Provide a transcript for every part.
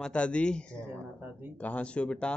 माता दी जय माता दी। कहाँ से हो बेटा?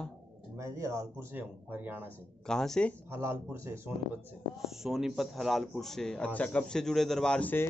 मैं जी हलालपुर से हूँ हरियाणा से। कहाँ से? हलालपुर से सोनीपत से। सोनीपत हलालपुर से। हाँ अच्छा कब से जुड़े दरबार से?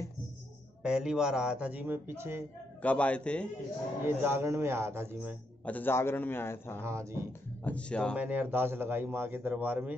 पहली बार आया था जी मैं पीछे। कब आए थे? ये जागरण में आया था जी मैं। अच्छा जागरण में आया था। हाँ जी। अच्छा। तो मैंने अरदास लगाई माँ के दरबार में।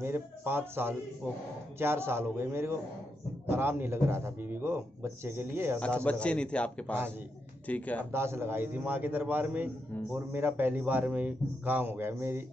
मेरे पाँच साल वो चार साल हो गए मेरे को। आराम नहीं लग रहा था बीवी को बच्चे के लिए अच्छा बच्चे नहीं थे आपके पास? हाँ पास जी। ठीक है। अरदास लगाई थी माँ के दरबार में हम्म। और मेरा पहली बार में काम हो गया। मेरी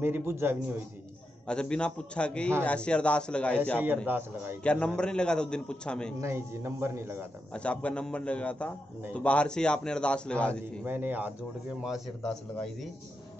मेरी पूजा भी नहीं हुई थी अच्छा बिना पूछा के हाँ ऐसी अरदास लगाई थी आपने? अरदास लगाई क्या नंबर नहीं लगा था उस दिन पूछा में? नहीं जी नंबर नहीं लगा था अच्छा आपका नंबर लगा था? नहीं। तो बाहर से ही आपने अरदास लगा हाँ दी थी? मैंने हाथ जोड़ के माँ से अरदास लगाई थी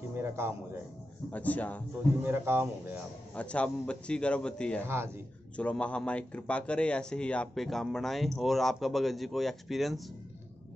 कि मेरा काम हो जाए। अच्छा। तो जी मेरा काम हो गया। अच्छा अब बच्ची गर्भवती है। हाँ जी। चलो महामाई कृपा करे ऐसे ही आप पे काम बनाए और आपका भगत जी को एक्सपीरियंस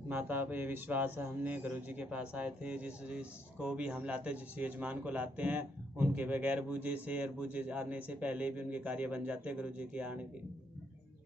माता पे विश्वास है हमने गुरु जी के पास आए थे जिस जिसको भी हम लाते जिस यजमान को लाते हैं उनके बगैर बूझे से और बूझे आने से पहले भी उनके कार्य बन जाते हैं गुरु जी के आने के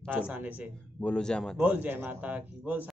पास आने से। बोलो जय माता बोल जय माता की बोल